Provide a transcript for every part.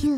9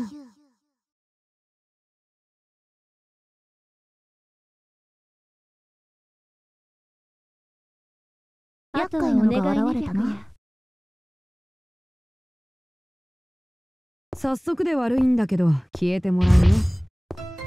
あとはお願いね白夜早速で悪いんだけど消えてもらうよ。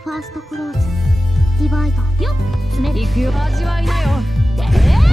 ファーストクローズ。ディバイド。よっ。詰める。行くよ。味わいなよ。えほ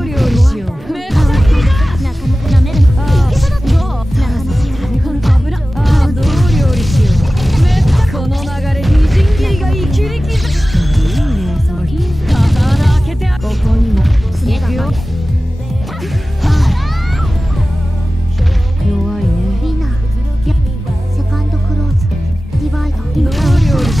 feeling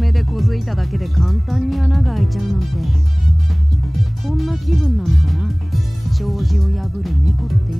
爪でこづいただけで簡単に穴が開いちゃうなんて。こんな気分なのかな。障子を破る猫っていう。